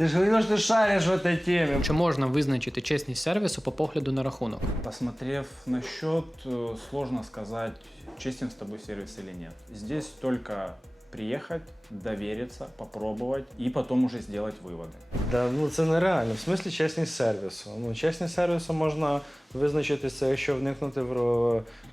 Ты же говорил, что шаришь в этой теме. Чи можна визначити чесність сервісу по погляду на рахунок? Посмотрев на счет, э, сложно сказать, честен с тобой сервис или нет. Здесь только приехать, довериться, попробовать и потом уже сделать выводы. Да, ну це нереально. В смислі чесність сервісу. Ну, чесність сервісу можна визначити якщо вникнути в,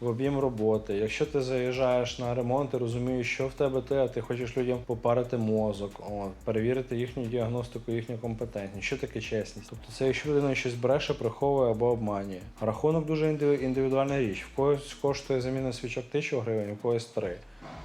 в об'єм роботи. Якщо ти заїжджаєш на ремонт і розумієш, що в тебе те, а ти хочеш людям попарити мозок, от, перевірити їхню діагностику, їхню компетентність. Що таке чесність? Тобто це якщо людина щось бреше, приховує або обманює. Рахунок дуже індивідуальна річ. В когось коштує заміна свічок тисячу гривень, у когось три.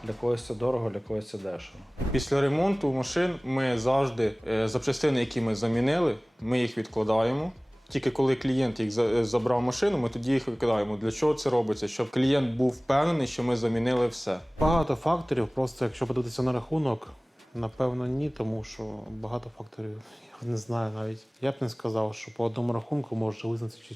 Для когось це дорого, для когось це дешево. Після ремонту машин ми завжди е, запчастини, які ми замінили, ми їх відкладаємо. Тільки коли клієнт їх е, забрав машину, ми тоді їх викидаємо. Для чого це робиться? Щоб клієнт був впевнений, що ми замінили все. Багато факторів, просто якщо подивитися на рахунок, напевно, ні, тому що багато факторів я не знаю навіть. Я б не сказав, що по одному рахунку може визначити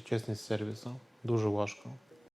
чесність сервісу. Дуже важко.